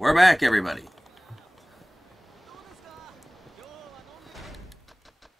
We're back, everybody.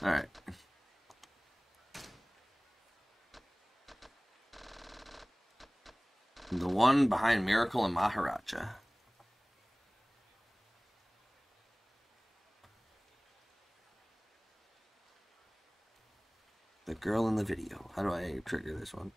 Alright. The one behind Miracle and Maharaja. The girl in the video. How do I trigger this one?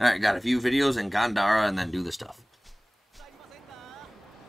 Alright, got a few videos in Gandhara and then do the stuff.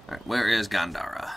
Alright, where is Gandhara?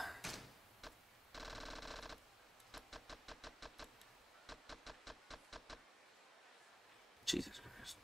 Jesus Christ.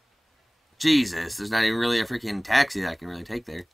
Jesus, there's not even really a freaking taxi that I can really take there.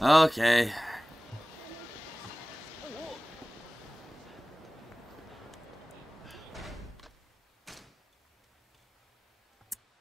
Okay.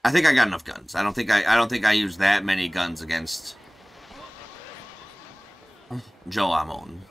I think I got enough guns. I don't think I I don't think I used that many guns against Jo Amon.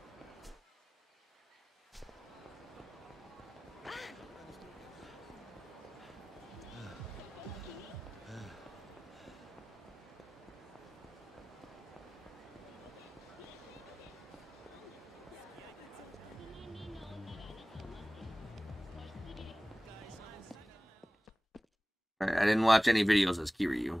Didn't watch any videos as Kiryu.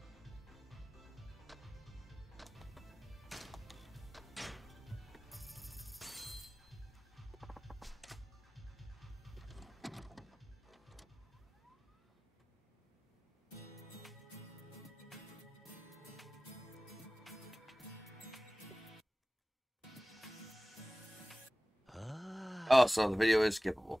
Oh, so the video is skippable.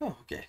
Oh, okay.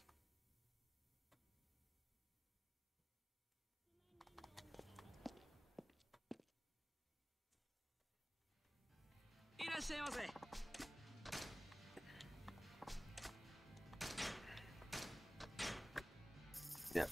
Yep.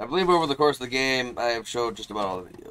I believe over the course of the game, I have showed just about all the videos.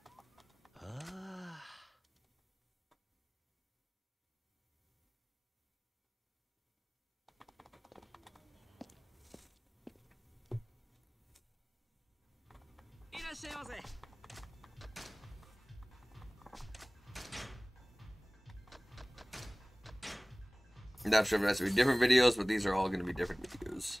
Not sure if it has to be different videos, but these are all going to be different videos.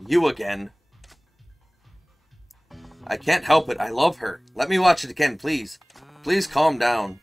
You again. I can't help it. I love her. Let me watch it again, please. Please calm down.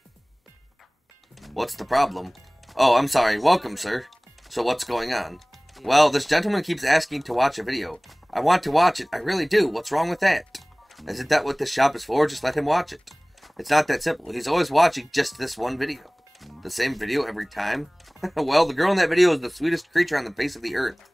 What's the problem? Oh, I'm sorry. Welcome, sir. So what's going on? Well, this gentleman keeps asking to watch a video. I want to watch it. I really do. What's wrong with that? Hmm. Isn't that what this shop is for? Just let him watch it. It's not that simple. He's always watching just this one video. Hmm. The same video every time? well, the girl in that video is the sweetest creature on the face of the earth.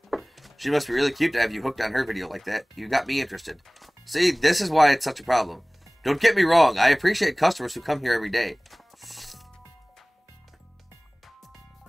She must be really cute to have you hooked on her video like that. You got me interested. See, this is why it's such a problem. Don't get me wrong. I appreciate customers who come here every day.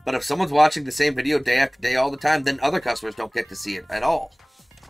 But if someone's watching the same video day after day all the time, then other customers don't get to see it at all.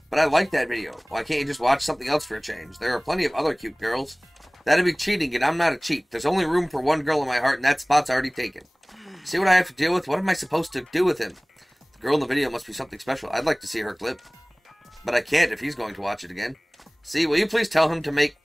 But I like that video. Why can't you just watch something else for a change? There are plenty of other cute girls. That'd be cheating, and I'm not a cheat. There's only room for one girl in my heart, and that spot's already taken. See what I have to deal with? What am I supposed to do with him? The girl in the video must be something special. I'd like to see her clip. But I can't if he's going to watch it again. See, will you please tell him to make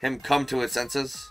him come to his senses?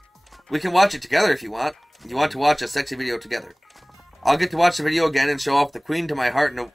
We can watch it together if you want. You want to watch a sexy video together. I'll get to watch the video again and show off the queen to my heart and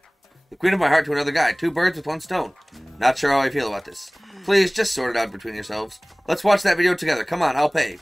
the queen of my heart to another guy. Two birds with one stone. Not sure how I feel about this. Please, just sort it out between yourselves. Let's watch that video together. Come on, I'll pay.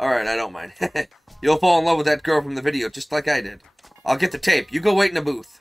Alright, I don't mind. You'll fall in love with that girl from the video, just like I did. I'll get the tape. You go wait in a booth.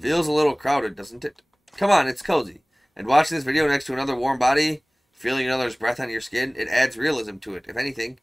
Feels a little crowded, doesn't it? Come on, it's cozy. And watching this video next to another warm body, feeling another's breath on your skin, it adds realism to it. If anything,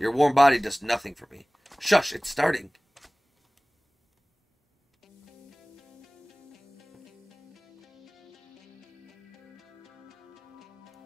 your warm body does nothing for me. Shush, it's starting.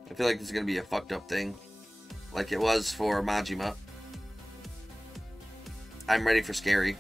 I feel like this is going to be a fucked up thing. Like it was for Majima. I'm ready for scary.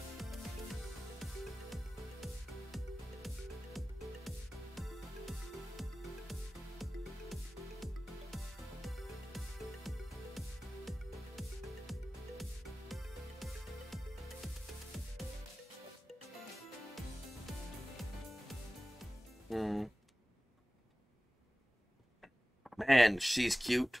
She's cute.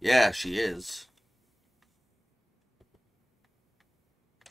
Yeah, she is.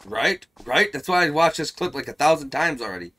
Right? Right? That's why I watched this clip like a thousand times already.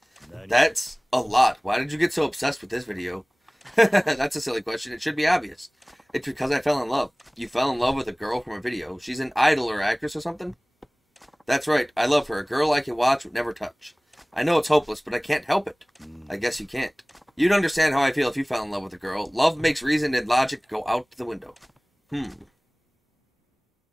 That's a lot. Why did you get so obsessed with this video? That's a silly question. It should be obvious. It's because I fell in love. You fell in love with a girl from a video. She's an idol or actress or something? That's right. I love her. A girl I can watch but never touch. I know it's hopeless, but I can't help it. I guess you can't. You'd understand how I feel if you fell in love with a girl. Love makes reason and logic go out the window. Hmm.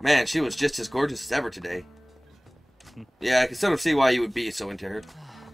Man, she was just as gorgeous as ever today. Yeah, I can sort of see why you would be so into her.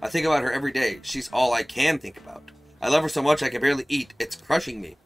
I think about her every day. She's all I can think about. I love her so much I can barely eat. It's crushing me.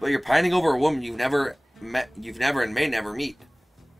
But you're pining over a woman you've never met, you've never and may never meet.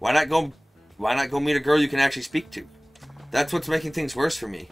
Why not go? Why not go meet a girl you can actually speak to? That's what's making things worse for me.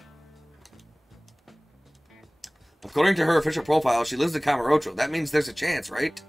According to her official profile, she lives in Kamurocho. That means there's a chance, right?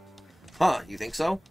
Huh, you think so?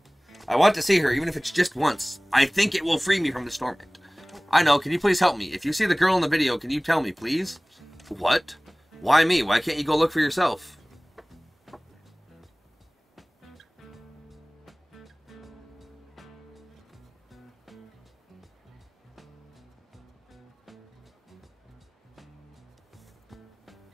I want to see her, even if it's just once. I think it will free me from this torment. I know, can you please help me? If you see the girl in the video, can you tell me, please? What? Why me? Why can't you go look for yourself?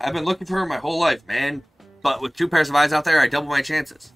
I've been looking for her my whole life, man. But with two pairs of eyes out there, I double my chances.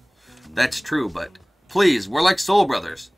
That's true, but please, we're like soul brothers.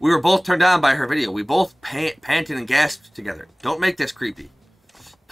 We were both turned on by her video. We both pant panted and gasped together. Don't make this creepy.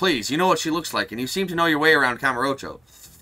Please, you know what she looks like, and you seem to know your way around Kamurocho.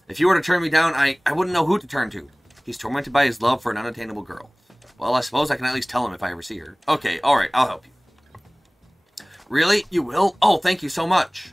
If you were to turn me down, I, I wouldn't know who to turn to. He's tormented by his love for an unattainable girl. Well, I suppose I can at least tell him if I ever see her. Okay, alright, I'll help you. Really? You will? Oh, thank you so much.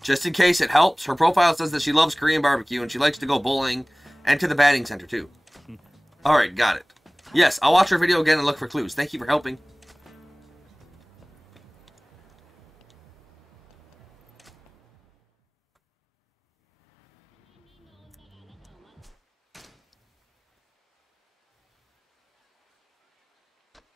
Just in case it helps, her profile says that she loves Korean barbecue and she likes to go bowling and to the batting center too. Hmm. Alright, got it. Yes, I'll watch her video again and look for clues. Thank you for helping.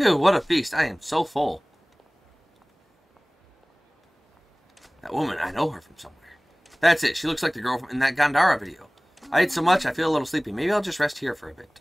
Ew, what a feast. I am so full. That woman, I know her from somewhere. That's it. She looks like the girl from in that Gandhara video. I ate so much, I feel a little sleepy. Maybe I'll just rest here for a bit.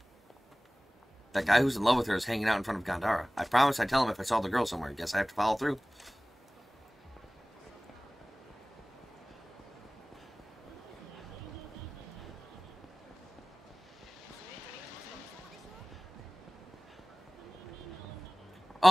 That guy who's in love with her is hanging out in front of Gandhara. I promised I'd tell him if I saw the girl somewhere. Guess I have to follow through.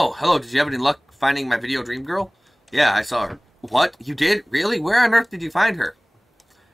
Oh, hello. Did you have any luck finding my video dream girl? Yeah, I saw her. What? You did? Really? Where on earth did you find her?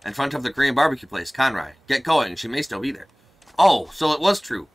In front of the Korean barbecue place, Kanrai. Get going. She may still be there. Oh, so it was true.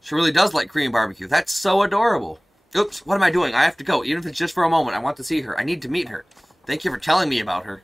She really does like Korean barbecue. That's so adorable. Oops, what am I doing? I have to go. Even if it's just for a moment, I want to see her. I need to meet her. Thank you for telling me about her.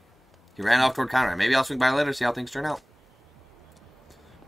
He ran off toward Kanrai. Maybe I'll swing by later, to see how things turn out.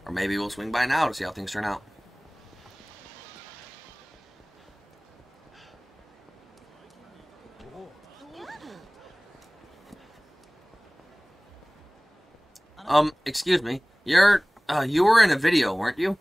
Or maybe we'll swing by now to see how things turn out. Um, excuse me. You're, uh, you were in a video, weren't you?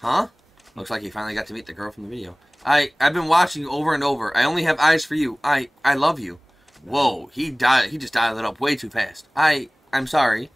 Huh? Looks like you finally got to meet the girl from the video. I, I've been watching you over and over. I only have eyes for you. I, I love you. Whoa, he died. He just dialed it up way too fast. I, I'm sorry.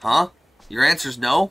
Huh? Your answer's no?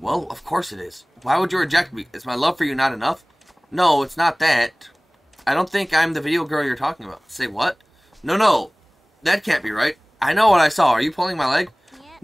Well, of course it is. Why would you reject me? Is my love for you not enough? No, it's not that. I don't think I'm the video girl you're talking about. Say what? No, no. That can't be right. I know what I saw. Are you pulling my leg?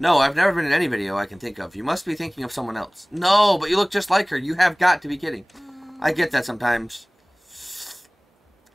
No, I've never been in any video I can think of. You must be thinking of someone else. No, but you look just like her. You have got to be kidding. I get that sometimes.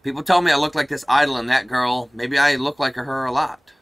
People tell me I look like this idol and that girl. Maybe I look like her a lot.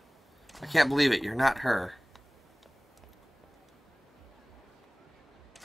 I can't believe it. You're not her.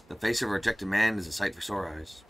The face of a rejected man is a sight for sore eyes.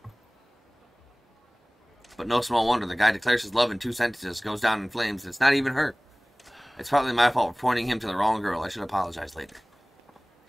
But no small wonder the guy declares his love in two sentences, goes down in flames, and it's not even her. It's probably my fault for pointing him to the wrong girl. I should apologize later.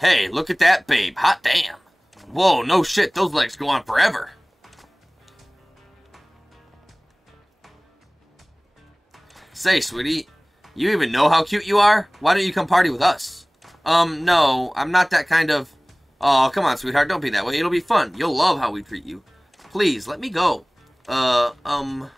Hey, look at that babe. Hot damn. Whoa, no shit. Those legs go on forever. Say, sweetie, you even know how cute you are? Why don't you come party with us? Um, no, I'm not that kind of... Oh, come on, sweetheart, don't be that way. It'll be fun. You'll love how we treat you. Please, let me go. Uh, um...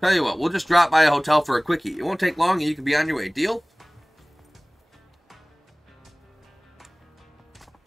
Tell you what, we'll just drop by a hotel for a quickie. It won't take long and you can be on your way. Deal?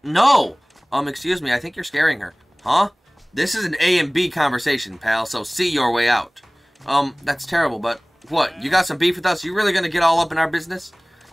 No! Um, excuse me, I think you're scaring her. Huh? This is an A and B conversation, pal, so see your way out. Um, that's terrible, but what? You got some beef with us? You really gonna get all up in our business?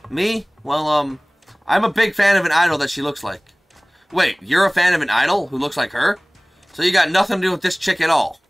Me? Well, um, I'm a big fan of an idol that she looks like. Wait, you're a fan of an idol who looks like her? So you got nothing to do with this chick at all?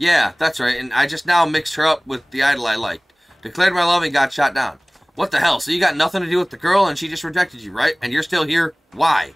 Yeah, that's right, and I just now mixed her up with the idol I liked. Declared my love and got shot down. What the hell? So you got nothing to do with the girl and she just rejected you, right? And you're still here? Why?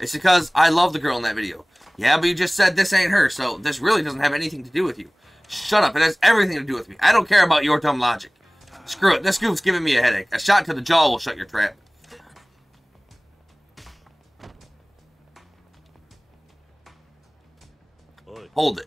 It's because I love the girl in that video. Yeah, but you just said this ain't her, so this really doesn't have anything to do with you. Shut up. It has everything to do with me. I don't care about your dumb logic. Screw it. This goof's giving me a headache. A shot to the jaw will shut your trap. Hold it.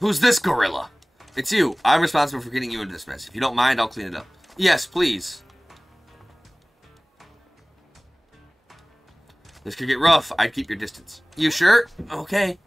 Who's this gorilla? It's you. I'm responsible for getting you into this mess. If you don't mind, I'll clean it up. Yes, please. This could get rough. I'd keep your distance. You sure? Okay.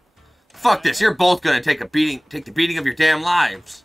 Fuck this. You're both gonna take a beating take the beating of your damn lives.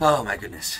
Oh my goodness.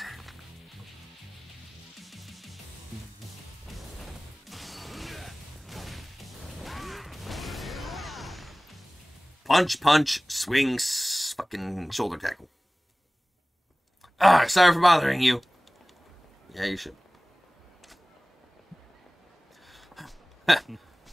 Punch, punch, swing, fucking shoulder tackle. Ah, sorry for bothering you. Yeah, you should.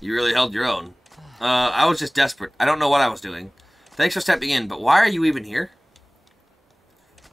you really held your own. Uh, I was just desperate. I don't know what I was doing. Thanks for stepping in, but why are you even here?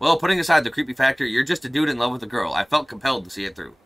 Well, putting aside the creepy factor, you're just a dude in love with a girl. I felt compelled to see it through.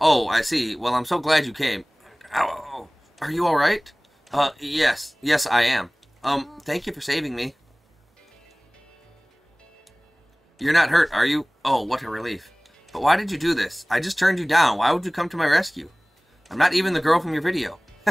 Oh, I see. Well, I'm so glad you came. Ow, are you alright? Uh, yes. Yes, I am. Um, thank you for saving me. You're not hurt, are you? Oh, what a relief. But why did you do this? I just turned you down. Why would you come to my rescue? I'm not even the girl from your video.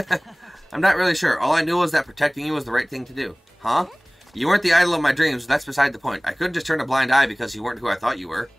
I'm not really sure. All I knew was that protecting you was the right thing to do. Huh? You weren't the idol of my dreams, that's beside the point. I couldn't just turn a blind eye because you weren't who I thought you were.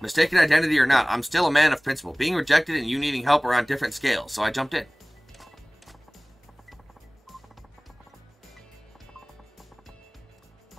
Mistaken identity or not, I'm still a man of principle. Being rejected and you needing help are on different scales, so I jumped in.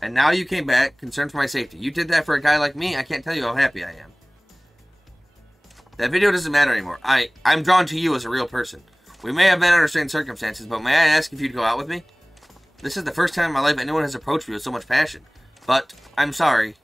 And now you came back, concerned for my safety. You did that for a guy like me, I can't tell you how happy I am. That video doesn't matter anymore. I, I'm drawn to you as a real person. We may have met under strange circumstances, but may I ask if you'd go out with me? This is the first time in my life anyone has approached me with so much passion. But, I'm sorry.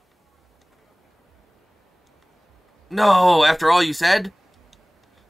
No, after all you said?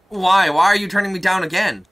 Why? Why are you turning me down again?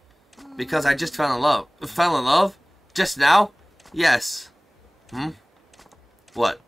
Because I just fell in love. Fell in love? Just now? Yes. Hmm? What?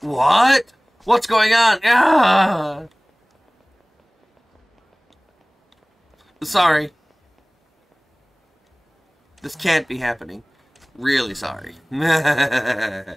What? What's going on? Ah! Sorry. This can't be happening. Really sorry. My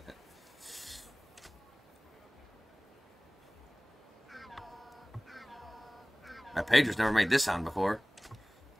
pager's never made this sound before.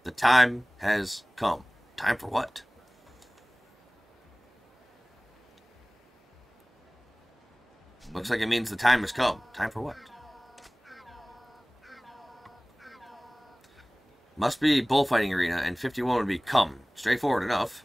The time has come. Time for what? Looks like it means the time has come. Time for what? Must be bullfighting arena, and 51 would be come. Straightforward enough.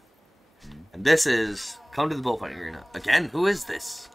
And this is come to the bullfighting arena. Again, who is this?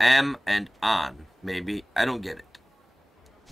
Am and on, maybe. I don't get it.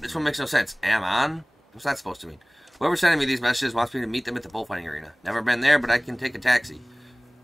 This one makes no sense. Amon? What's that supposed to mean? Whoever's sending me these messages wants me to meet them at the bullfighting arena. Never been there, but I can take a taxi.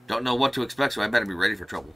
Don't know what to expect, so I better be ready for trouble.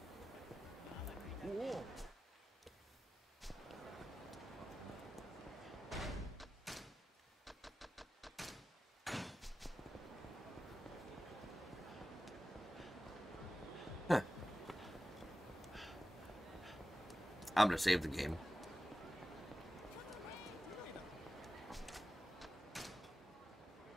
I'm gonna save the game.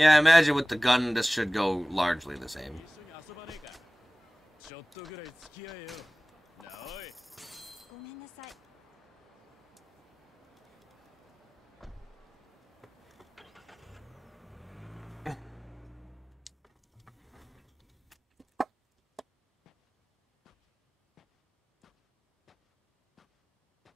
Yeah, I imagine with the gun, this should go largely the same.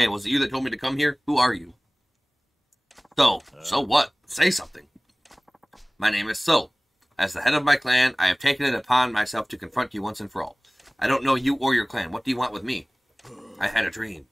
Hey, was it you that told me to come here? Who are you? So, so uh. what? Say something. My name is So. As the head of my clan, I have taken it upon myself to confront you once and for all. I don't know you or your clan. What do you want with me? I had a dream.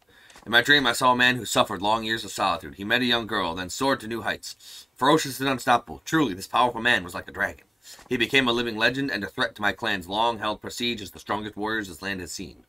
In my dream, I saw a man who suffered long years of solitude. He met a young girl, then soared to new heights. Ferocious and unstoppable. Truly, this powerful man was like a dragon. He became a living legend and a threat to my clan's long-held prestige as the strongest warriors this land has seen.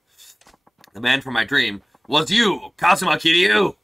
The man from my dream was you, Kazuma Kiryu.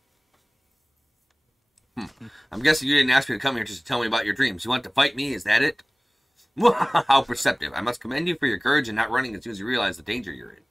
Hmm. I'm guessing you didn't ask me to come here just to tell me about your dreams. You want to fight me? Is that it? How perceptive. I must commend you for your courage and not running as soon as you realize the danger you're in.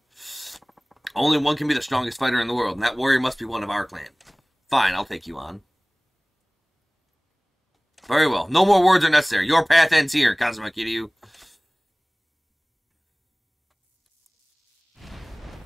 Only one can be the strongest fighter in the world, and that warrior must be one of our clan. Fine, I'll take you on. Very well. No more words are necessary. Your path ends here, Kazuma Kiryu.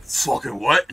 Fucking what?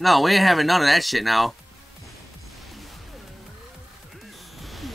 No, we ain't having none of that shit now.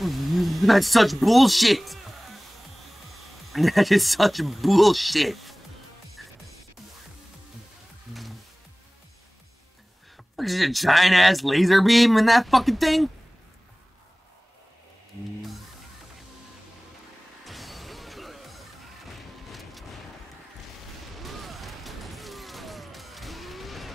That's such bullshit. That is such bullshit. What is a giant ass laser beam in that fucking thing?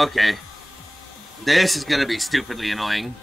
Okay. This is gonna be stupidly annoying.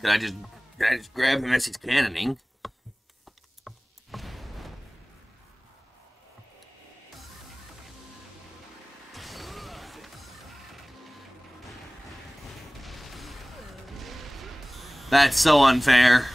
Can I just can I just grab him as he's cannoning? That's so unfair.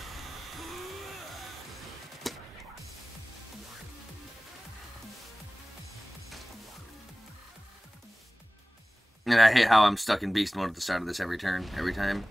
How I'm stuck in beast mode at the start of this every turn, every time.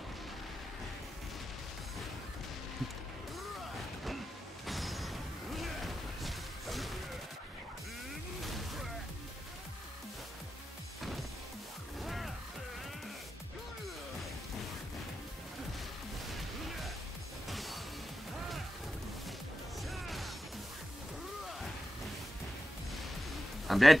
Dead.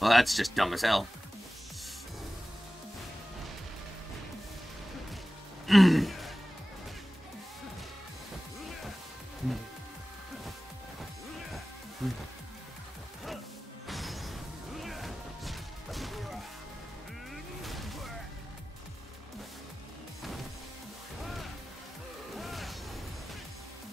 Well, that's just dumb as hell.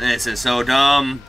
This is so dumb.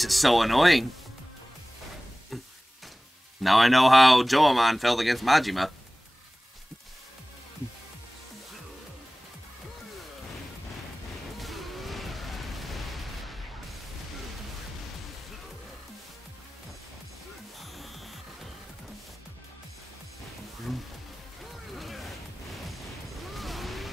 This is so annoying. Now I know how Jo Amon felt against Majima.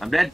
I'm dead.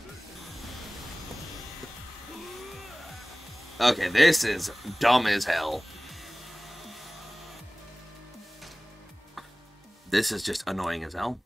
Okay, this is dumb as hell. This is just annoying as hell.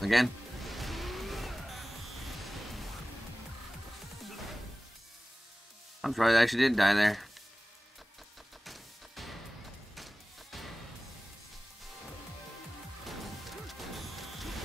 Again. I'm surprised I actually didn't die there.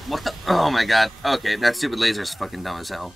What the? Oh my god. Okay, that stupid laser's fucking dumb as hell.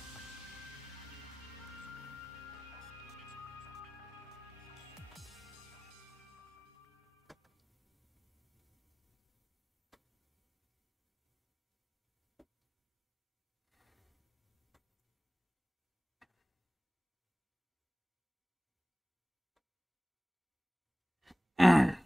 Mm.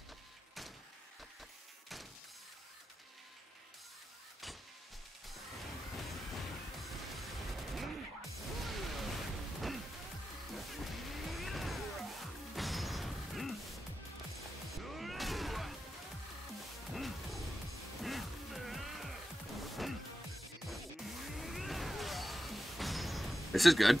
This is good.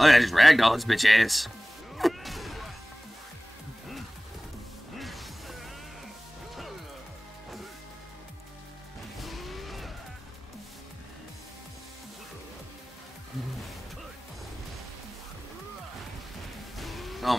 Oh yeah, I just ragdoll his bitch ass.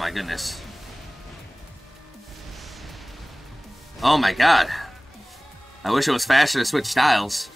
My goodness. Oh my god. I wish it was faster to switch styles.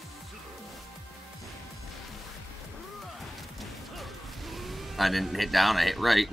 I didn't hit down, I hit right.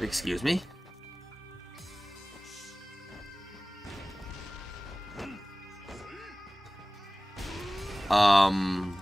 Excuse me? Um...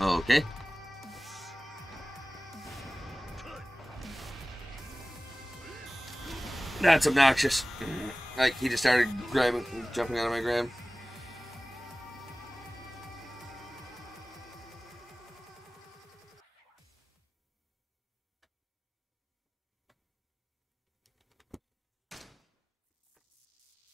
Okay. That's obnoxious. Like, he just started grabbing, jumping out of my grab.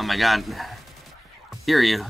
Oh my god. Hear you.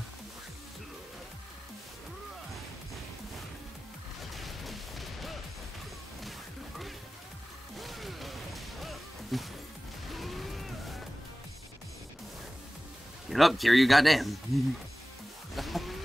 Get up, Kiryu, goddamn.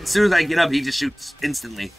as soon as I get up, he just shoots instantly.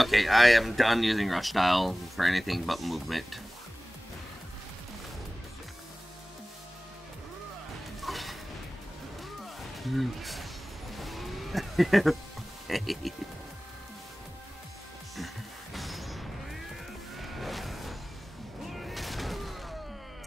Okay, I am done using Rush Style for anything but movement.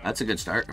That's a good start.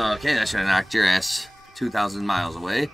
Okay, that should have knocked your ass 2,000 miles away.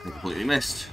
I completely missed.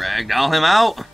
Ragdoll him out.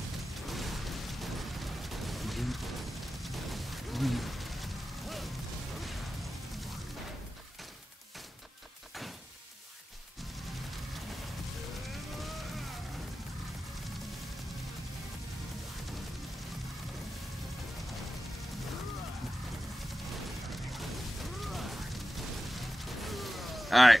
Alright.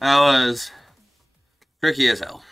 That was tricky as hell.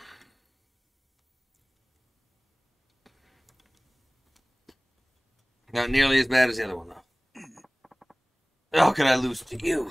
Not nearly as bad as the other one, though. How could I lose to you?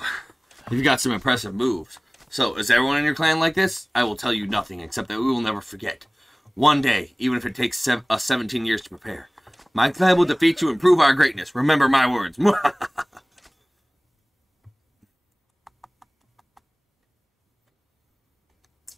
You've got some impressive moves. So, is everyone in your clan like this? I will tell you nothing, except that we will never forget. One day, even if it takes us uh, 17 years to prepare. My clan will defeat you and prove our greatness. Remember my words.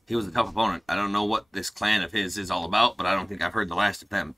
he was a tough opponent. I don't know what this clan of his is all about, but I don't think I've heard the last of them.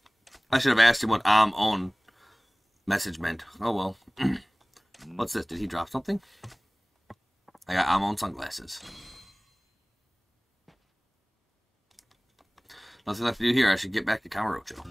I should have asked him what Amon message meant. Oh well. What's this? Did he drop something? I got Amon sunglasses. Nothing left to do here. I should get back to Kamurocho.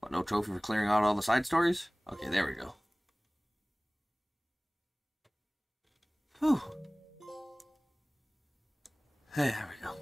What, no trophy for clearing out all the side stories? Okay, there we go. Whew. There we go.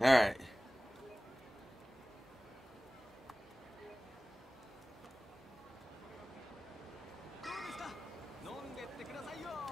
Alright.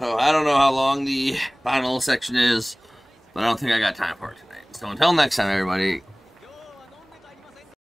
Oh, I don't know how long the final section is, but I don't think I got time for it tonight. So until next time, everybody,